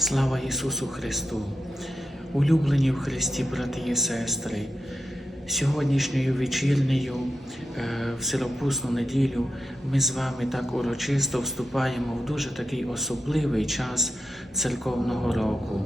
Слава Ісусу Христу! Улюблені в Христі, брати і сестри, сьогоднішньою вечірнею е, в сиропусну неділю ми з вами так урочисто вступаємо в дуже такий особливий час церковного року,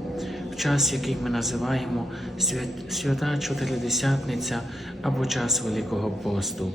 в час, який ми називаємо Свята Чотиридесятниця або час Великого посту.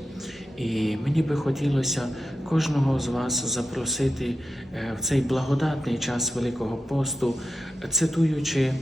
І мені би хотілося кожного з вас запросити е, в цей благодатний час Великого посту, цитуючи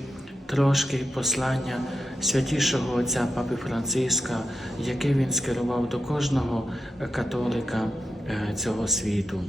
трошки послання святішого отця Папи Франциска, яке він скерував до кожного католика е, цього світу.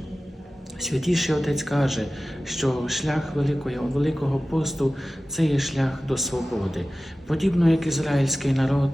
Святіший Отець каже, що шлях Великого, Великого посту це є шлях до свободи. Подібно як ізраїльський народ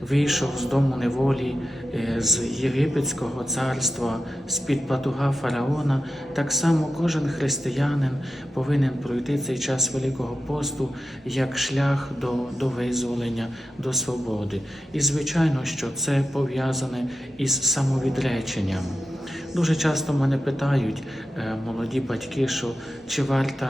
вийшов з дому неволі е, з Єгипетського царства, з-під патуга фараона, так само кожен християнин повинен пройти цей час Великого посту як шлях до, до визволення, до свободи. І звичайно, що це пов'язане із самовідреченням. Дуже часто мене питають е, молоді батьки, що чи варто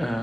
е,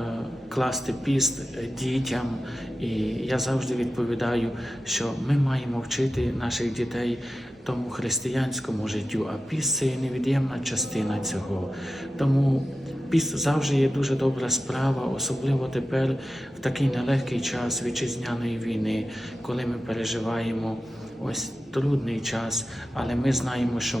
класти піст е, дітям, і я завжди відповідаю, що ми маємо вчити наших дітей тому християнському життю, а піст це є невід'ємна частина цього. Тому піст завжди є дуже добра справа, особливо тепер в такий нелегкий час вітчизняної війни, коли ми переживаємо ось трудний час, але ми знаємо, що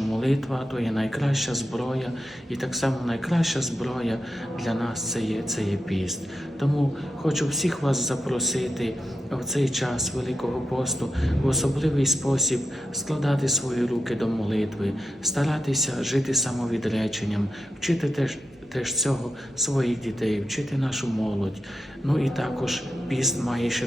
молитва то є найкраща зброя, і так само найкраща зброя для нас це є, це є піст. Тому хочу всіх вас запросити в цей час Великого посту в особливий спосіб складати свої руки до молитви, старатися жити самовідреченням, вчити теж теж цього своїх дітей, вчити нашу молодь. Ну і також піст має ще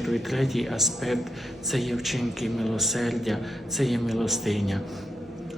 той третій аспект це є вчинки милосердя, це є милостиня.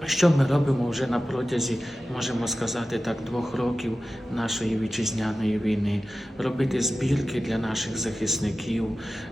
Що ми робимо вже на протязі, можемо сказати так, двох років нашої вітчизняної війни? Робити збірки для наших захисників,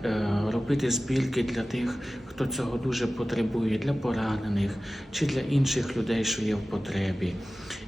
е, робити збірки для тих, хто цього дуже потребує, для поранених чи для інших людей, що є в потребі.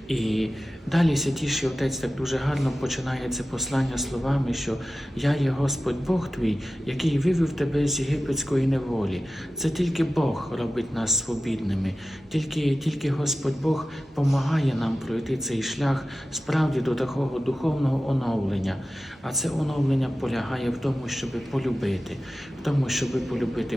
І далі святіший отець так дуже гарно починає це послання словами, що я є Господь Бог твій, який вивів тебе з єгипетської неволі. Це тільки Бог робить нас свобідними, тільки, тільки Господь Бог допомагає нам пройти цей шлях справді до такого духовного оновлення. А це оновлення полягає в тому, щоб полюбити, в тому, щоб полюбити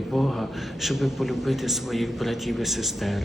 Бога, щоб полюбити своїх братів і сестер.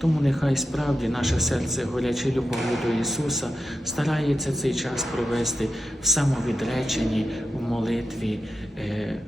Тому нехай справді наше серце, горяче любов'ю до Ісуса, старається цей час провести в самовідреченні, в молитві е,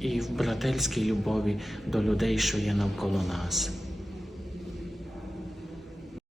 і в братерській любові до людей, що є навколо нас.